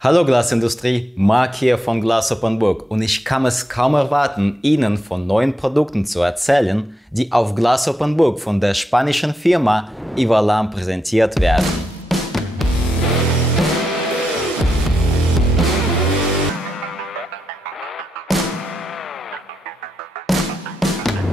Hallo Glasindustrie, Marc hier von Glass Open Book und ich kann es kaum erwarten, Ihnen von neuen Produkten zu erzählen, die auf Glass Open Book von der spanischen Firma Ivalam präsentiert werden.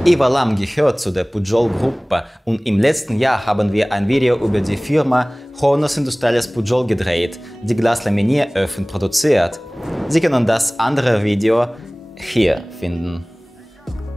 Ivalam gehört zu der Pujol-Gruppe und im letzten Jahr haben wir ein Video über die Firma Hornos Industriales Pujol gedreht, die Glaslaminieröfen produziert. Sie können das andere Video hier finden.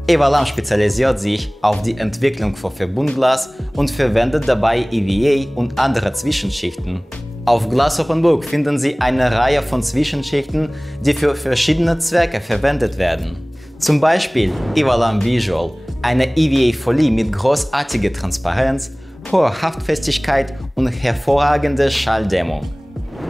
Evalam spezialisiert sich auf die Entwicklung von Verbundglas und verwendet dabei EVA und andere Zwischenschichten. Auf Glass Open Book finden Sie eine Reihe von Zwischenschichten, die für verschiedene Zwecke verwendet werden. Zum Beispiel Evalam Visual, eine EVA-Folie mit großartiger Transparenz, hoher Haftfestigkeit und hervorragender Schalldämmung.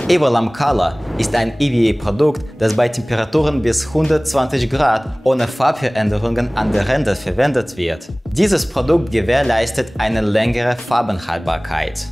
Evalam Color ist ein EVA-Produkt, das bei Temperaturen bis 120 Grad ohne Farbveränderungen an der Ränder verwendet wird. Dieses Produkt gewährleistet eine längere Farbenhaltbarkeit.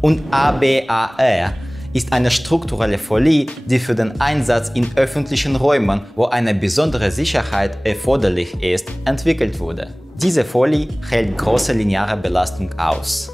Und ABAR ist eine strukturelle Folie, die für den Einsatz in öffentlichen Räumen, wo eine besondere Sicherheit erforderlich ist, entwickelt wurde. Diese Folie hält große lineare Belastung aus.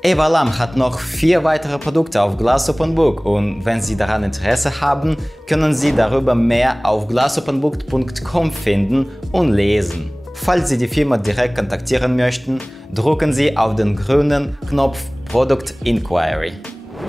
Eva Lam hat noch vier weitere Produkte auf Glass Open Book und wenn Sie daran Interesse haben, können Sie darüber mehr auf glassopenbook.com finden und lesen. Falls Sie die Firma direkt kontaktieren möchten, drücken Sie auf den grünen Knopf Product Inquiry.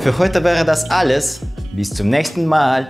Für heute wäre das alles. Bis zum nächsten Mal.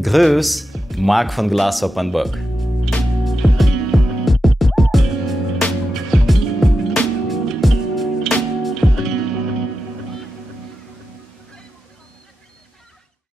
Grüß, Marc von Glass Open.